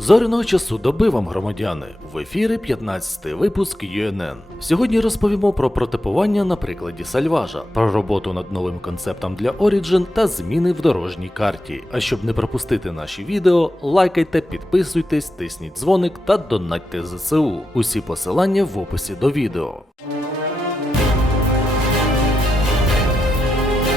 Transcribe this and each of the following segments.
Зоряного часу доби вам, громадяни, в ефірі 15-й випуск UNN. Сьогодні розповімо про протипування на прикладі Сальважа, про роботу над новим концептом для Origin та зміни в дорожній карті. А щоб не пропустити наші відео, лайкайте, підписуйтесь, тисніть дзвоник та донатьте ЗСУ. Усі посилання в описі до відео.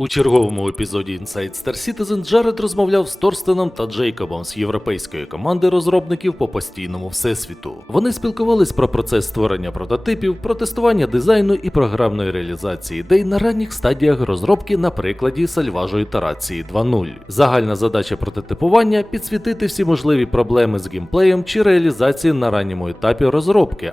У черговому епізоді Inside Star Citizen Джаред розмовляв з Торстеном та Джейкобом з європейської команди розробників по постійному всесвіту. Вони спілкувались про процес створення прототипів, про тестування дизайну і програмної реалізації ідей на ранніх стадіях розробки на прикладі сальважу ітерації 2.0. Загальна задача прототипування підсвітити всі можливі проблеми з геймплеєм чи реалізації на ранньому етапі розробки,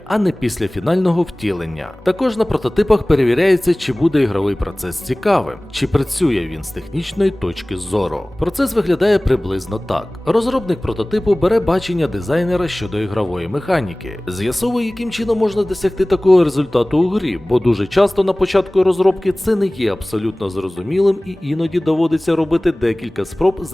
а не після фінального втілення. Також на прототипах перевіряється, чи буде ігровий процес цікавим, чи працює він з технічної точки зору. Процес виглядає приблизно так: розробник прототипу бере бачення дизайнера щодо ігрової механіки, з'ясовує, яким чином можна досягти такого результату у грі, бо дуже часто на початку розробки це не є абсолютно зрозумілим і іноді доводиться робити декілька спроб з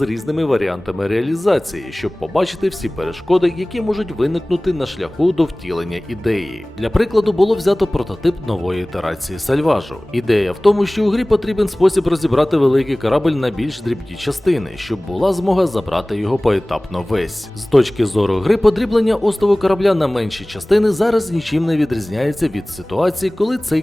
різними варіантами реалізації, щоб побачити всі перешкоди, які можуть виникнути на шляху до втілення ідеї. Для прикладу було взято прототип нової ітерації Сальважу. Ідея в тому, що у грі потрібен спосіб розібрати великий корабль на більш дрібні частини, щоб була змога забрати його поетапно весь. З точки зору гри, подріблення остову корабля на менші частини зараз нічим не відрізняється від ситуації, коли цей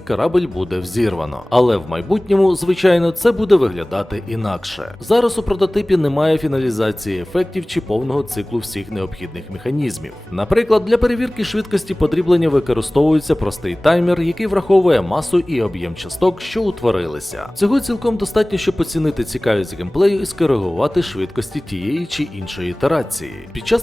корабль буде взірвано. Але в майбутньому, звичайно, це буде виглядати інакше. Зараз у прототипі немає фіналізації ефектів чи повного циклу всіх необхідних механізмів. Наприклад, для перевірки швидкості подріблення використовується простий таймер, який враховує масу і об'єм часток, що утворилися. Цього цілком достатньо, щоб оцінити цікавість геймплею і скоригувати швидкості тієї чи іншої ітерації. Під час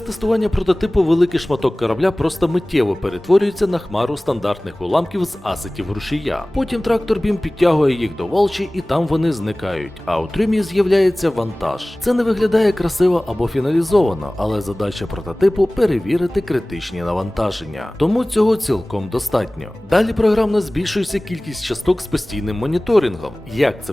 тестування прототипу великий шматок корабля просто миттєво перетворюється на хмару стандартних уламків з асетів рушія. Потім трактор бім підтягує їх до волчі і там вони зникають. А у трюмі з'являється вантаж. Це не виглядає красиво або фіналізовано, але задача прототипу перевірити критичні навантаження. Тому цього цілком достатньо. Далі програмно збільшується кількість часток з постійним моніторингом. Як це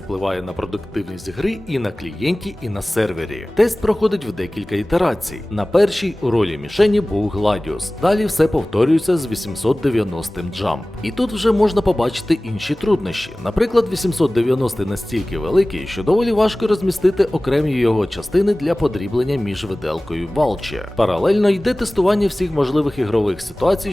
впливає на продуктивність гри і на клієнті, і на сервері. Тест проходить в декілька ітерацій. На першій у ролі мішені був Гладіус. Далі все повторюється з 890-м джамп. І тут вже можна побачити інші труднощі. Наприклад, 890 настільки великий, що доволі важко розмістити окремі його частини для подріблення між виделкою Валче. Паралельно йде тестування всіх можливих ігрових ситуацій,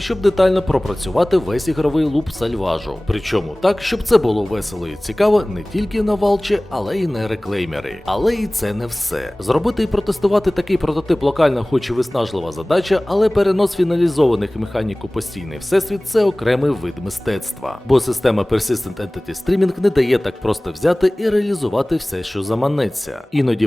щоб детально пропрацювати весь ігровий луп сальважу. Причому так, щоб це було весело і цікаво не тільки на Валче, але й на реклеймери. Але і це не все. Зробити і протестувати такий прототип локально, хоч і виснажлива задача, але перенос фіналізованих механік у постійний всесвіт це окремий вид мистецтва. Бо система Persistent Entity Streaming не дає так просто взяти і реалізувати все, що заманеться. Іноді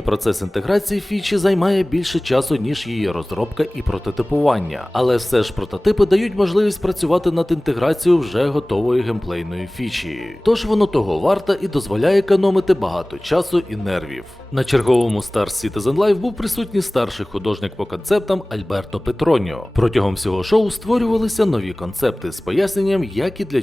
процес інтеграції фічі займає більше часу, ніж її розробка і прототипування. Але все ж прототипи дають можливість працювати над інтеграцією вже готової геймплейної фічі. Тож воно того варта і дозволяє економити багато часу і нервів. На черговому Star Citizen Live був присутній старший художник по концептам Альберто Петроніо. Протягом всього шоу створювалися нові концепти з поясненням, як і для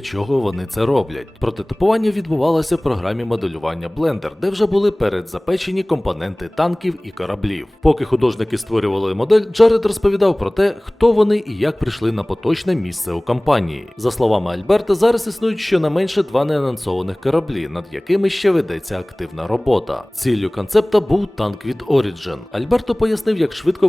чого вони це роблять. Прототипування відбувалося в програмі моделювання Blender, де вже були передзапечені компоненти танків і кораблів. Поки художники створювали модель, Джаред розповідав про те, хто вони і як прийшли на поточне місце у компанії. За словами Альберта, зараз існують щонайменше два неанонсованих кораблі, над якими ще ведеться активна робота. Ціллю концепта був танк від Origin. Альберто пояснив, як швидко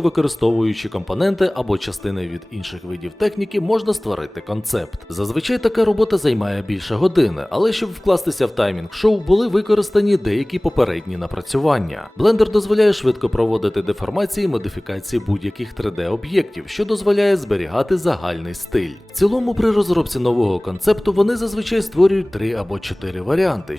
використовуючи компоненти або частини від інших видів техніки, можна створити концепт. Зазвичай така робота займає більше години, але щоб вкластися в таймінг шоу, були використані деякі попередні напрацювання. Blender дозволяє швидко проводити деформації і модифікації будь-яких 3D-об'єктів, що дозволяє зберігати загальний стиль. В цілому, при розробці нового концепту вони зазвичай створюють три або чотири варіанти,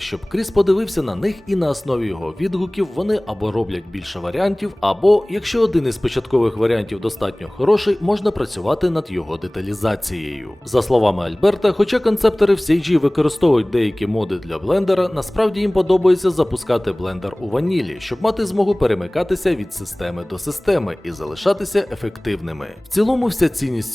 щоб Кріс подивився на них і на основі його відгуків вони або роблять більше варіантів, або, якщо один із початкових варіантів достатньо хороший, можна працювати над його деталізацією. За словами Альберта, хоча концептори в CG використовують деякі моди для блендера, насправді їм подобається запускати блендер у ванілі, щоб мати змогу перемикатися від системи до системи і залишатися ефективними. В цілому, вся цінність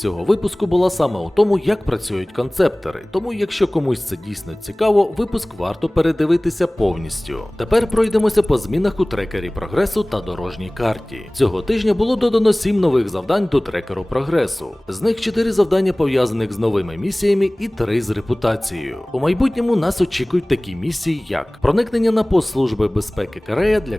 цього випуску була саме у тому, як працюють концептори. Тому, якщо комусь це дійсно цікаво, випуск варто передивитися повністю. Тепер пройдемося по змінах у трекері прогресу та дорожній карті. Цього тижня було додано 7 нових завдань до трекеру прогресу. З них 4 завдання пов'язаних з новими місіями і 3 з репутацією. У майбутньому нас очікують такі місії, як проникнення на пост служби безпеки Корея для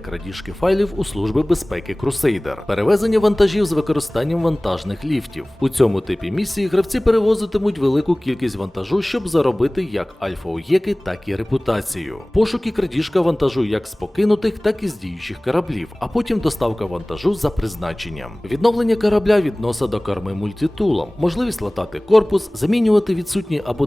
крадіжки файлів у служби безпеки Crusader, перевезення вантажів з використанням вантажних ліфтів. У цьому типі місії гравці перевозитимуть велику кількість вантажу, щоб заробити як альфа-уєки, так і репутацію. Пошук і крадіжка вантажу як з покинутих, так і з діючих кораблів, а потім доставка вантажу за призначенням. Відновлення корабля від носа до корми мультитулом, можливість латати корпус, замінювати відсутні або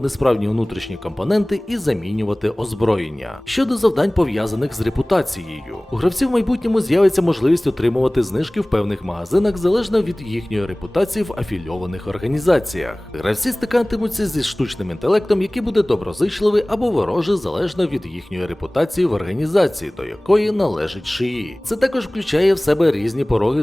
несправні внутрішні компоненти і замінювати озброєння. Щодо завдань пов'язаних з репутацією, у гравців в майбутньому з'явиться можливість отримувати знижки в певних магазинах залежно від їхньої репутації в афільованих організаціях. Гравці стикатимуться зі штучним інтелектом, який буде доброзичливий або ворожий залежно від їхньої репутації в організації, до якої належить шиї. Це також включає в себе різні пороги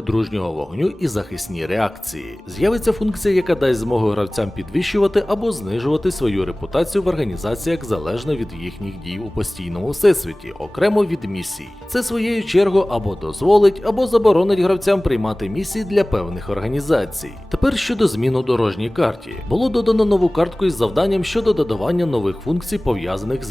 дружнього вогню і захисні реакції. З'явиться функція, яка дасть змогу гравцям підвищувати або знижувати свою репутацію в організаціях залежно від їхніх дій у постійному всесвіті, окремо від місій. Це своєю чергою або дозволить, або заборонить гравцям приймати місії для певних організацій. Тепер щодо змін у дорожній карті, було додано нову картку із завданням щодо додавання нових функцій, пов'язаних з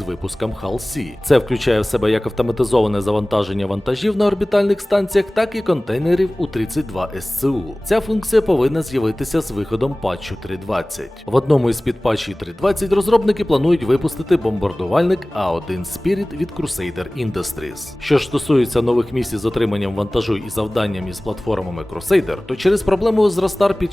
випуском HAL-C. Це включає в себе як автоматизоване завантаження вантажів на орбітальних станціях, так і контейнерів у 32 SCU. Ця функція повинна з'явитися з виходом патчу 3.20. В одному із підпатчів 3.20 розробники планують випустити бомбардувальник А1 Spirit від Crusader Industries. Що ж стосується нових місій з отриманням вантажу і завданням із платформами Crusader, то через проблему з Растар під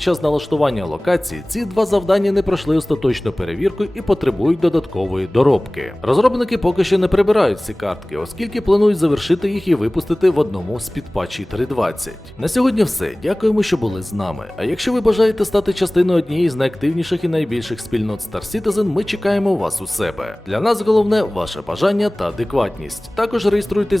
час налаштування локації ці два завдання не пройшли остаточну перевірку і потребують додаткової доробки. Розробники поки що не прибирають ці картки, оскільки планують завершити їх і випустити в одному з підпатчів 3.20. На сьогодні все. Дякуємо, що були з нами. А якщо ви бажаєте стати частиною однієї з найактивніших і найбільших спільнот Star Citizen, ми чекаємо вас у себе. Для нас головне ваше бажання та адекватність. Також реєструйтесь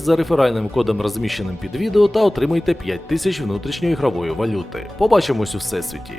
за реферальним кодом, розміщеним під відео, та отримуйте 5000 внутрішньої ігрової валюти. Побачимось у всесвіті.